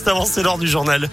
Juste avant, l'heure du journal.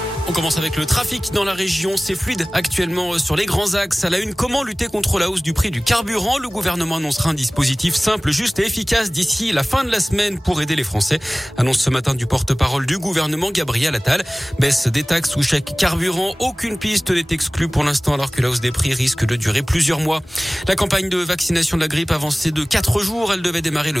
On commence avec le trafic dans la région. C'est fluide actuellement sur les grands axes. À la une, comment lutter contre la hausse du prix du carburant? Le gouvernement annoncera un dispositif simple, juste et efficace d'ici la fin de la semaine pour aider les Français. Annonce ce matin du porte-parole du gouvernement, Gabriel Attal. Baisse des taxes ou chèques carburant. Aucune piste n'est exclue pour l'instant alors que la hausse des prix risque de durer plusieurs mois. La campagne de vaccination de la grippe avancée de 4 jours. Elle devait démarrer le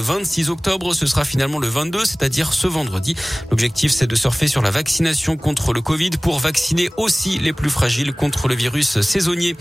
26 octobre. Ce sera finalement le 22, c'est-à-dire ce vendredi. L'objectif, c'est de surfer sur la vaccination contre le Covid pour vacciner aussi les plus fragiles contre le virus saisonnier.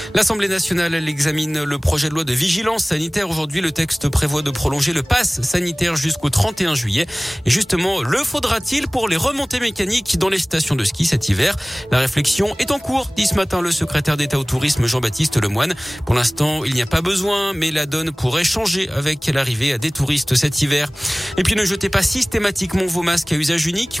L'Assemblée nationale elle examine le projet de loi de vigilance sanitaire. Aujourd'hui, le texte prévoit de prolonger le pass sanitaire jusqu'au 31 juillet. Et justement, le faudra-t-il pour les remontées mécaniques dans les stations de ski cet hiver? La réflexion est en cours, dit ce matin le secrétaire d'État au tourisme Jean-Baptiste Lemoine. Pour l'instant, il n'y a pas besoin, mais la donne pourrait changer avec l'arrivée des touristes cet hiver. Et puis ne jetez pas systématiquement vos masques à usage unique.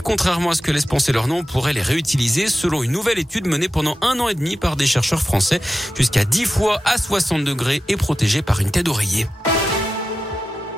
Contrairement à ce que laisse penser leur nom, on pourrait les réutiliser selon une nouvelle étude menée pendant un an et demi par des chercheurs français jusqu'à 10 fois à 60 degrés et protégés par une tête d'oreiller.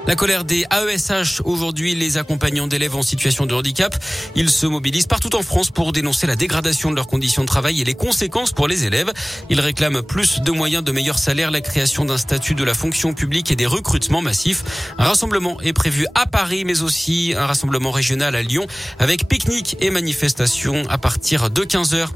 La colère des AESH aujourd'hui, les accompagnants d'élèves en situation de handicap, ils se mobilisent partout en France pour dénoncer la dégradation de leurs conditions de travail et les conséquences pour les élèves. Ils réclament plus de moyens, de meilleurs salaires, la création d'un statut de la fonction publique et des recrutements massifs. Un rassemblement est prévu à Paris, mais aussi un rassemblement régional à Lyon avec pique-nique et manifestation à partir de 15 heures.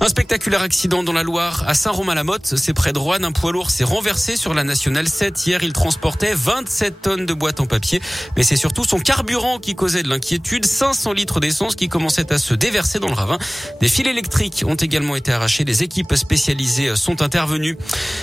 Un spectaculaire accident dans la Loire à Saint-Romain-la-Motte, c'est près de Rouen. Un poids lourd s'est renversé sur la nationale 7. Hier, il transportait 27 tonnes de boîtes en papier. Mais c'est surtout son carburant qui causait de l'inquiétude. 500 litres d'essence qui commençaient à se déverser dans le ravin. Des fils électriques ont également été arrachés. Des équipes spécialisées sont intervenues.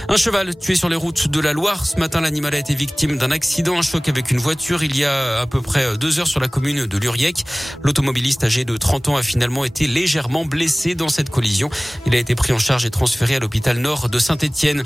Un cheval tué sur les routes de la Loire. Ce matin, l'animal a été victime d'un accident, un choc avec une voiture il y a à peu près deux heures sur la commune de Luriec. L'automobiliste âgé de 30 ans a finalement été légèrement blessé dans cette collision. Il a été pris en charge et transféré à l'hôpital nord de Saint-Etienne.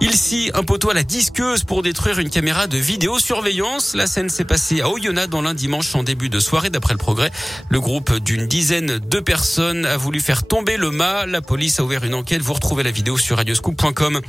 Il scie un poteau à la disqueuse pour détruire une caméra de vidéosurveillance. La scène s'est passée à Oyonnax dans l'un dimanche en début de soirée d'après le progrès. Le groupe d'une dizaine de personnes a voulu faire tomber le mât. La police a ouvert une enquête. Vous retrouvez la vidéo sur radioscoop.com.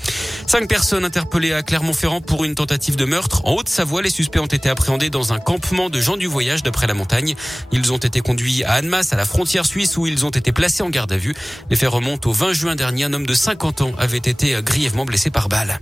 Cinq personnes interpellées à Clermont-Ferrand pour une tentative de meurtre. En Haute-Savoie, les suspects ont été appréhendés dans un campement de gens du voyage d'après la montagne. Ils ont été conduits à Annemasse, à la frontière suisse, où ils ont été placés en garde à vue. Les faits au 20 juin dernier. Un homme de 50 ans avait été grièvement blessé par balle.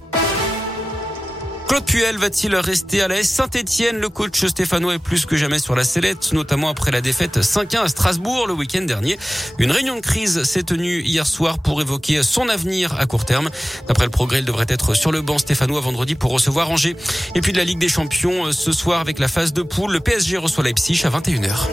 Claude Puel va-t-il rester à la S Saint-Etienne Le coach stéphanois est plus que jamais sur la sellette, notamment après la défaite 5-1 à Strasbourg le week-end dernier. Une réunion de crise s'est tenue hier soir pour évoquer son avenir à court terme. D'après le progrès, il devrait être sur le banc stéphanois vendredi pour recevoir Angers. Et puis de la Ligue des Champions ce soir avec la phase de poule, le PSG reçoit Leipzig à 21h.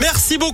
Merci beaucoup.